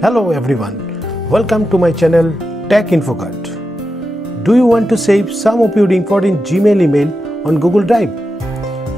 Hello everyone, welcome to my channel Tech Infokart. Do you want to save some of your important Gmail email on Google Drive?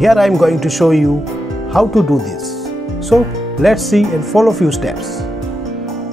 Here I am going to show you how to do this. So let's see and follow few steps.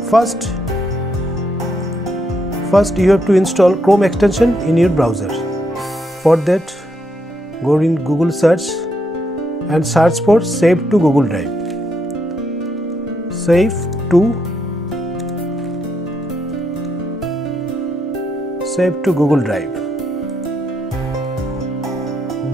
First, first you have to install Chrome extension in your browser. For that, go in Google search and search for Save to Google Drive. Save to Save to Google Drive.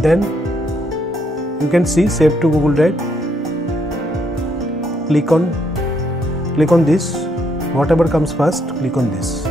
Then you can see Save to Google Drive. Click on click on this. Whatever comes first, click on this.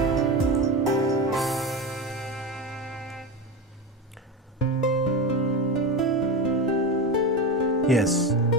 yes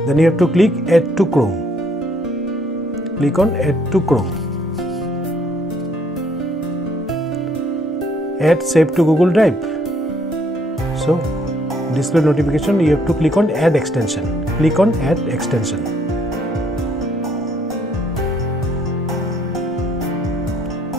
then you have to click add to chrome click on add to chrome add save to google drive. So display notification you have to click on add extension. Click on add extension.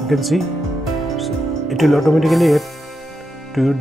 You can see it will automatically add to your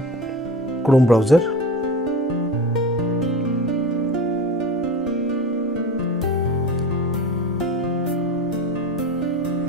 chrome browser.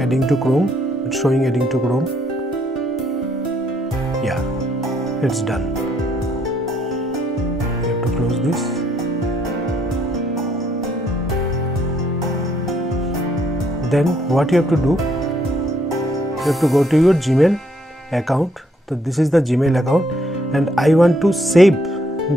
Adding to chrome it's showing adding to chrome it's done. You have to close this. Then what you have to do you have to go to your gmail account. So this is the gmail account and i want to save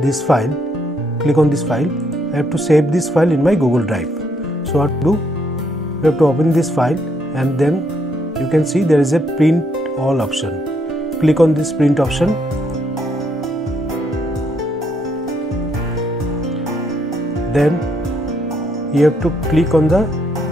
this file. Click on this file. I have to save this file in my google drive. So what to do? You have to open this file and then you can see there is a print all option. Click on this print option then you have to click on the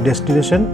destination.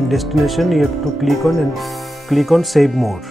In destination you have to click on and click on save more.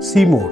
See more.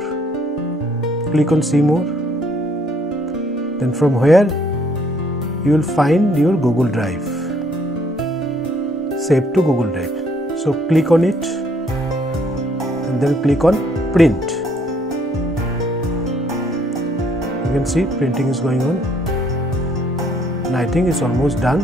Click on see more. Then from here you will find your google drive. Save to Google Drive. So click on it and then click on print. You can see printing is going on and I think it's almost done.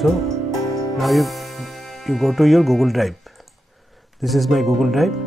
So now you you go to your Google Drive. This is my Google Drive.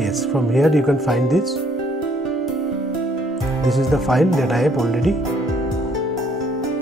yes from here you can find this this is the file that I have already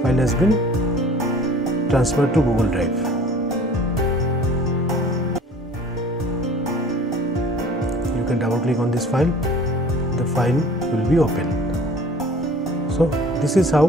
file has been transferred to Google Drive can double click on this file the file will be open so this is how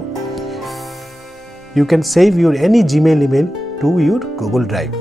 you can save your any Gmail email to your Google Drive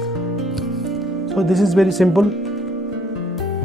so this is very simple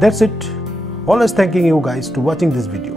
that's it. Always thanking you guys to watching this video.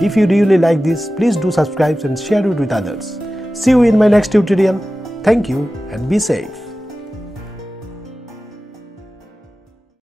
If you really like this, please do subscribe and share it with others. See you in my next tutorial. Thank you and be safe.